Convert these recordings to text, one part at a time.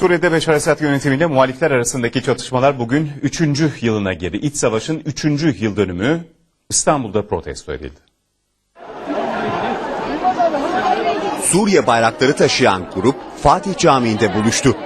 Suriye'de Beşar Esad yönetimiyle muhalifler arasındaki çatışmalar bugün 3. yılına girdi. İç savaşın 3. yıl dönümü İstanbul'da protesto edildi. Suriye bayrakları taşıyan grup Fatih Camii'nde buluştu.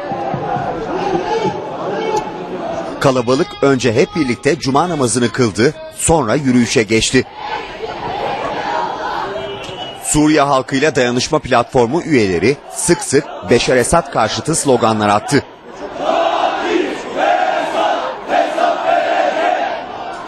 Kalabalık önce hep birlikte cuma namazını kıldı, sonra yürüyüşe geçti. Suriye halkıyla dayanışma platformu üyeleri sık sık Beşar Esad karşıtı sloganlar attı.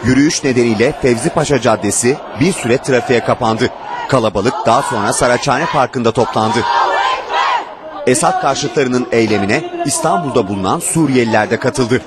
Yürüyüş nedeniyle Fevzi Paşa Caddesi bir süre trafiğe kapandı. Kalabalık daha sonra Saraçhane Parkı'nda toplandı. Esad karşıtlarının eylemine İstanbul'da bulunan Suriyeliler de katıldı.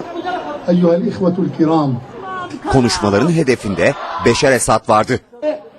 Konuşmaların hedefinde Beşer Esad vardı.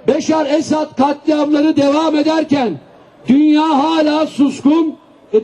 Beşar Esad katliamları devam ederken dünya hala suskun,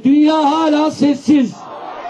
dünya hala sessiz.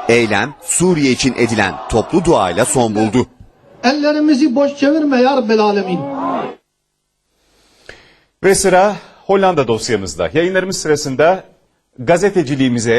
Eylem Suriye için edilen toplu duayla son buldu. ellerimizi boş çevirme ya Rabbel Alemin. Ve sıra Hollanda dosyamızda. Yayınlarımız sırasında gazeteciliğimize